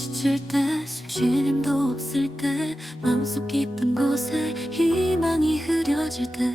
지칠 때 숨쉴 힘도 없을 때 마음속 깊은 곳에 희망이 흐려질 때.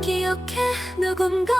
기억해 누군가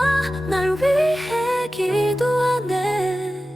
날 위해 기도하네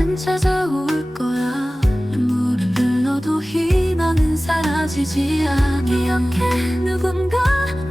곁엔 찾아올 거야. 눈물을 흘러도 희망은 사라지지 않아. 기억해 누군가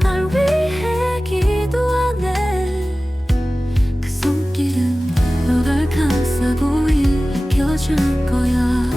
날 위해 기도하네. 그 손길은 너를 감싸고 일으켜줄 거야.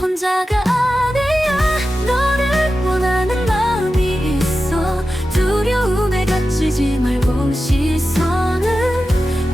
혼자가 아니야. 너를 원하는 마음이 있어. 두려움에 갇히지 말고 시선을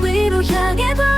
위로 향해 봐.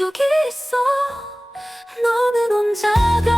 여기 있어 너는 혼자가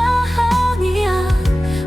아니야.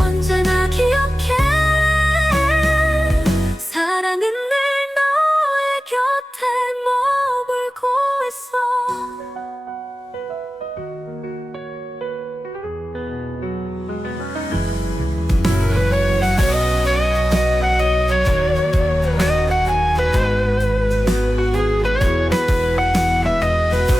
언제나 기억해. 사랑은 늘 너의 곁에